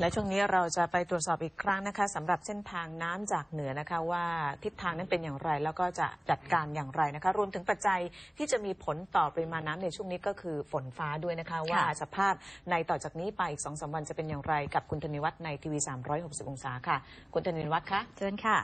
และช่วงนี้เราจะไปตรวจสอบอีกครั้งนะคะสำหรับเส้นทางน้ำจากเหนือนะคะว่าทิศทางนั้นเป็นอย่างไร แล้วก็จะจัดการอย่างไรนะคะ รวมถึงปัจจัยที่จะมีผลต่อปริมาณน้ำในช่วงนี้ก็คือฝนฟ้าด้วยนะคะ ว่าสภาพในต่อจากนี้ไปอีกสองสามวันจะเป็นอย่างไร กับคุณธนิวัฒน์ในทีวี 360 องศาค่ะ คุณธนิวัฒน์คะเชิญค่ะ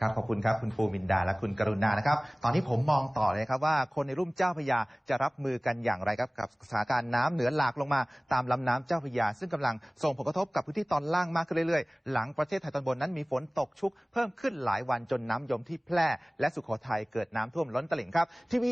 ครับขอบคุณครับคุณปูมินดาและคุณกรุณานะครับ ตอนนี้ผมมองต่อเลยครับว่าคนในรุ่มเจ้าพยาจะรับมือกันอย่างไรครับกับสถานการณ์น้ำเหนือหลากลงมา ตามลำน้ำเจ้าพยา ซึ่งกำลังส่งผลกระทบกับพื้นที่ตอนล่างมากขึ้นเรื่อยๆ หลังประเทศไทยตอนบนนั้นมีฝนตกชุก เพิ่มขึ้นหลายวันจนน้ำยมที่แพร่ และสุโขทัยเกิดน้ำท่วมล้นตลิ่งครับทีวี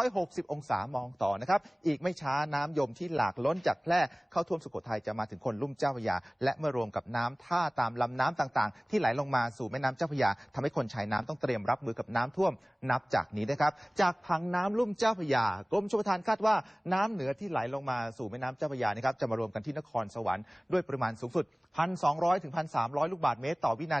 360 องศามองต่อนะครับอีกไม่ช้าน้ำยมที่หลากล้นจากแพร่เข้าท่วมสุโขทัยจะมาถึงคนลุ่มเจ้าพยา และเมื่อรวมกับน้ำท่าตามลำน้ำต่างๆ ที่ไหลลงมาสู่แม่น้ำเจ้าพยาทำให้คนใช้น้ำต้องเตรียมรับมือกับน้ำท่วมนับจากนี้นะครับ จากพังน้ำลุ่มเจ้าพระยากรมชลประทานคาดว่าน้ำเหนือที่ไหลลงมาสู่แม่น้ำเจ้าพระยานะครับจะมารวมกันที่นครสวรรค์ด้วยปริมาณสูงสุด 1,200 ถึง 1,300 ลูกบาศก์เมตรต่อวินา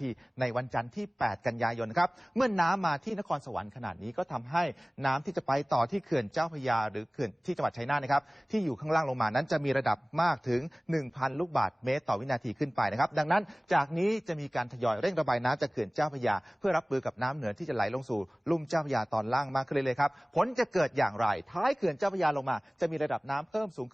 ทีในวันจันทร์ที่ 8 กันยายนครับ เมื่อน้ำมาที่นครสวรรค์ขนาดนี้ก็ทำให้น้ำที่จะไปต่อที่เขื่อนเจ้าพระยา หรือเขื่อนที่จังหวัดชัยนาทนะครับที่อยู่ข้างล่างลงมานั้นจะมีระดับมากถึง 1,000 ลูกบาศก์เมตรต่อวินาทีขึ้นไปนะครับ ดังนั้นจากนี้จะมีการทยอยเร่งระบายน้ำจากเขื่อนเจ้าพระยาเพื่อรับมือกับน้ำเหนือที่จะไหลลงสู่ลุ่มเจ้าพระยาตอนล่างมากขึ้นเลยๆครับผลจะเกิดอย่างไร ท้ายเขื่อนเจ้าพระยาลงมา จะมีระดับน้ำเพิ่มสูง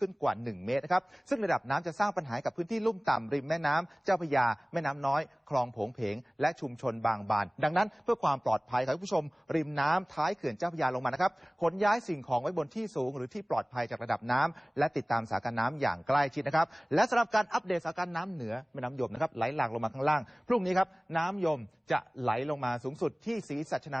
ขึ้นกว่า 1 เมตรนะครับซึ่งระดับน้ำจะสร้างปัญหากับพื้นที่ลุ่มต่ำริมแม่น้ำเจ้าพระยา แม่น้ำน้อย คลองโผงเพงและชุมชนบางบาน ดังนั้นเพื่อความปลอดภัยครับคุณผู้ชม ริมน้ำท้ายเขื่อนเจ้าพระยาลงมานะครับขนย้ายสิ่งของไว้บนที่สูง หรือที่ปลอดภัยจากระดับน้ำและติดตามสถานการณ์น้ำอย่างใกล้ชิดนะครับและสำหรับการอัปเดตสถานการณ์น้ำเหนือแม่น้ำยมนะครับไหลหลากลงมาข้างล่าง พรุ่งนี้ครับน้ำยมจะไหลลงมาสูงสุดที่ศรีสัชนา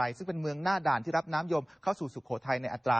ลัย ซึ่งเป็นเมืองหน้าด่านที่รับน้ำยมเข้าสู่สุโขทัยในอัตรา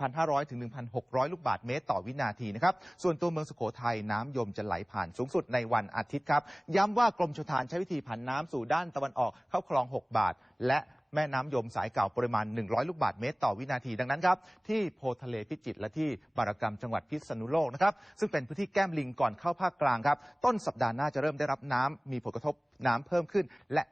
1,500 ถึง 1,600 ลูกบาศก์เมตรต่อวินาทีนะครับ ส่วนตัวเมืองสุโขทัยน้ำยมจะไหลผ่านสูงสุดในวันอาทิตย์ครับ ย้ำว่ากรมชลทานใช้วิธีผันน้ำสู่ด้านตะวันออกเข้าคลอง 6 บาท และแม่น้ำยมสายเก่าปริมาณ 100 ลูกบาศก์เมตรต่อวินาทีดังนั้นครับ ที่โพทะเลพิจิตรและที่บารกรรมจังหวัดพิษณุโลกนะครับ ซึ่งเป็นพื้นที่แก้มลิงก่อนเข้าภาคกลางครับ ต้นสัปดาห์หน้าจะเริ่มได้รับน้ำมีผลกระทบน้ำเพิ่มขึ้น และ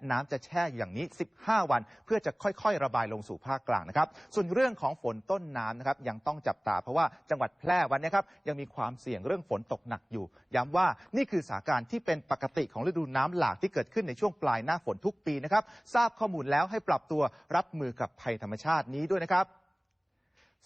น้ำจะแช่อย่างนี้ 15 วัน เพื่อจะค่อยๆ ระบายลงสู่ภาคกลางนะครับ ส่วนเรื่องของฝนต้นน้ำนะครับยังต้องจับตาเพราะว่าจังหวัดแพร่วันนี้ครับยังมีความเสี่ยงเรื่องฝนตกหนักอยู่ ย้ำว่านี่คือสถานการณ์ที่เป็นปกติของฤดูน้ำหลากที่เกิดขึ้นในช่วงปลายหน้าฝนทุกปีนะครับทราบข้อมูลแล้วให้ปรับตัวรับมือกับภัยธรรมชาตินี้ด้วยนะครับ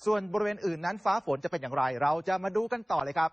ส่วนบริเวณอื่นนั้นฟ้าฝนจะเป็นอย่างไร เราจะมาดูกันต่อเลยครับ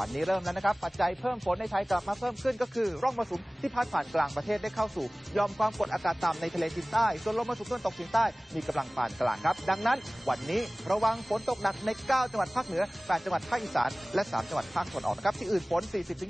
วันนี้เริ่มแล้วนะครับ ปัจจัยเพิ่มฝนในไทยกลับมาเพิ่มขึ้นก็คือร่องมรสุม ที่พัดผ่านกลางประเทศได้เข้าสู่ยอมความกดอากาศต่ำในทะเลจีนใต้ส่วนลมมรสุมตะวันตกเฉียงใต้มีกำลังปานกลางครับ ดังนั้นวันนี้ระวังฝนตกหนักใน 9 จังหวัดภาคเหนือ 8 จังหวัดภาคอีสานและ 3 จังหวัดภาคตะวันออกนะครับที่อื่นฝน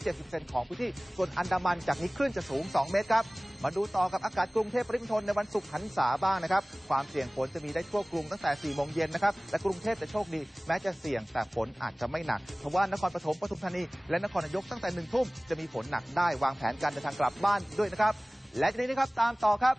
40-70%ของพื้นที่ส่วนอันดามันจากนี้คลื่นจะสูง 2 เมตรครับมาดูต่อกับอากาศกรุงเทพปริมณฑลในวันศุกร์หันษาบ้างนะครับ ความเสี่ยงฝนจะมีได้ทั่วกรุงตั้งแต่ 4 โมงเย็นนะครับ และกรุงเทพจะโชคดี แม้จะเสี่ยงแต่ฝนอาจจะไม่หนัก เพราะว่านครปฐมปทุมธานี และนครนายกตั้งแต่หนึ่งทุ่มจะมีฝนหนักได้วางแผนการเดินทางกลับบ้านด้วยนะครับ และทีนี้นะครับตามต่อครับ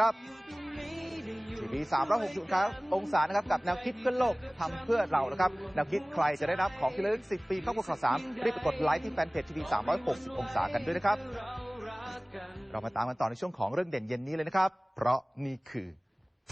กับทีวี360ครับองศานะครับกับแนวคิดเพื่อโลกทำเพื่อเรานะครับแนวคิดใครจะได้รับของที่ระลึก 10 ปีครอบครัวข่าวสามรีบไปกดไลค์ที่แฟนเพจทีวี360 องศากันด้วยนะครับ เรามาตามกันต่อในช่วงของเรื่องเด่นเย็นนี้เลยนะครับ เพราะนี่คือ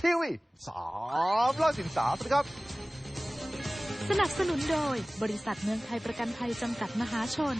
ทีวี313สวัสดีครับสนับสนุนโดยบริษัทเมืองไทยประกันภัยจำกัดมหาชน